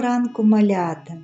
ранку, малята,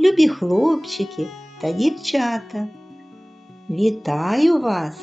любі хлопчики та дівчата. Вітаю вас!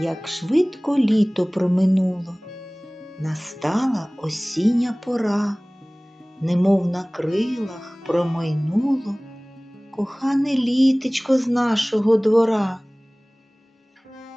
Як швидко літо проминуло, настала осіння пора, немов на крилах промайнуло кохане літечко з нашого двора.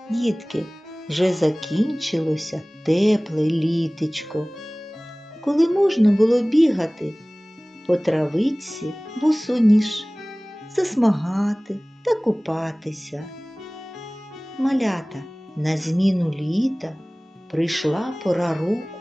Дітки, вже закінчилося тепле літечко, коли можна було бігати по травиці босоніж, засмагати та купатися. Малята на зміну літа прийшла пора року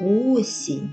осінь.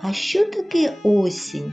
А що таке осінь?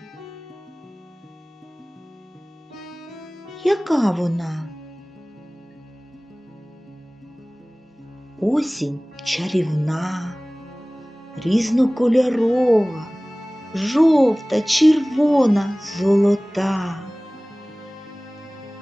Яка вона? Осінь чарівна, різнокольорова, жовта, червона, золота.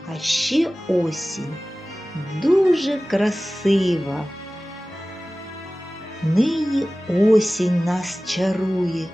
А ще осінь дуже красива. Нині осінь нас чарує,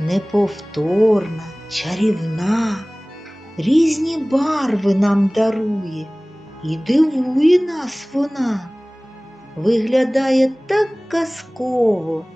неповторна, чарівна, різні барви нам дарує і дивує нас вона виглядає так казково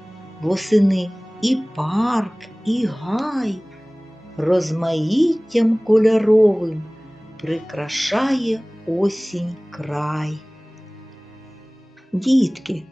восени і парк, і гай, розмаїттям кольоровим прикрашає осінь край. Дітки,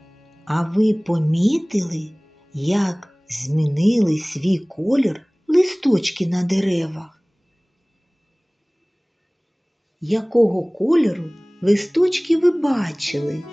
а ви помітили, як змінили свій колір листочки на деревах? Якого кольору листочки ви бачили?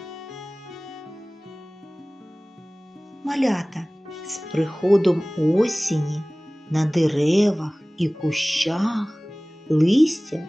Малята з приходом осені на деревах і кущах листя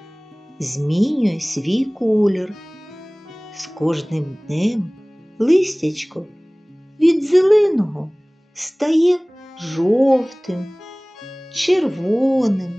змінює свій колір. З кожним днем листячко від зеленого стає жовтим, червоним,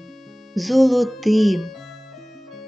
золотим,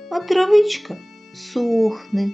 а травичка сохне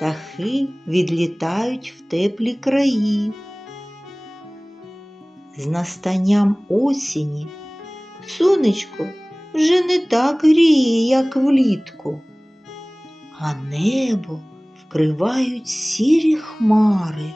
птахи відлітають в теплі краї. З настанням осені сонечко вже не так гріє, як влітку, а небо вкривають сірі хмари,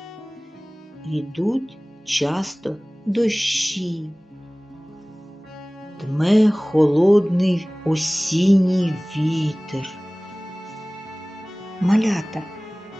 ідуть часто дощі. Дме холодний осінній вітер. Малята,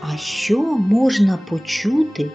а що можна почути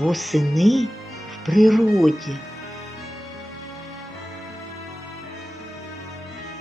восени в природі?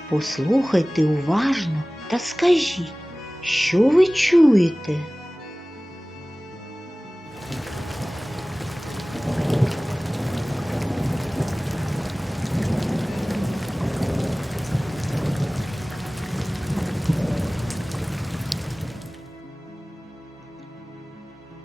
Послухайте уважно та скажіть, що ви чуєте?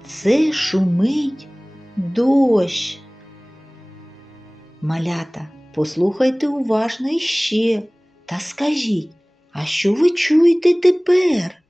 Це шумить дощ. Малята, послухайте уважно іще та скажіть, а що ви чуєте тепер?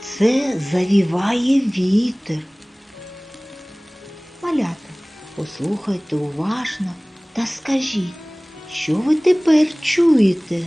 Це завіває вітер. Малята, послухайте уважно та скажіть, що ви тепер чуєте?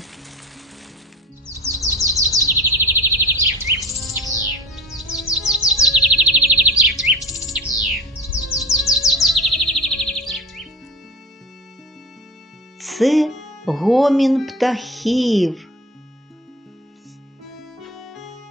Це гомін птахів.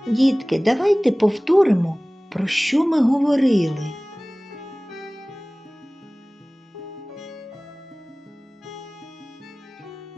Дітки, давайте повторимо, про що ми говорили.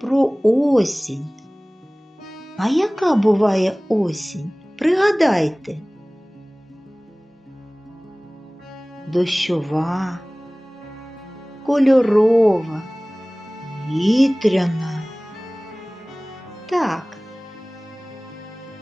Про осінь. А яка буває осінь? Пригадайте. Дощова, кольорова, вітряна. Так,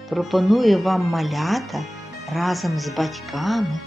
пропоную вам малята разом з батьками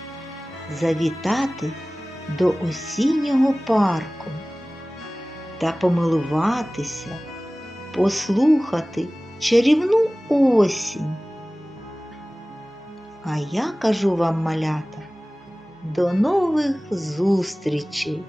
завітати до осіннього парку та помилуватися послухати чарівну осінь. А я кажу вам, малята, до нових зустрічей!